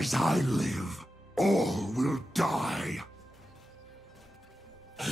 As I live, all will die.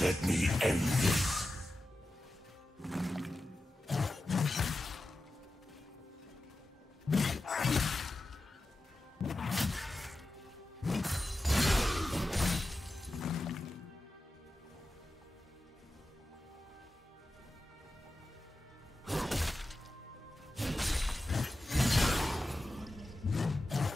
Let me end this.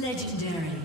Legendary.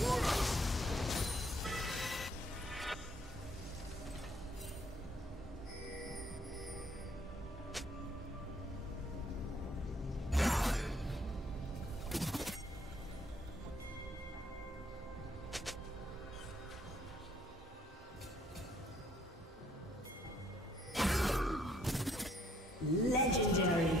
Legendary.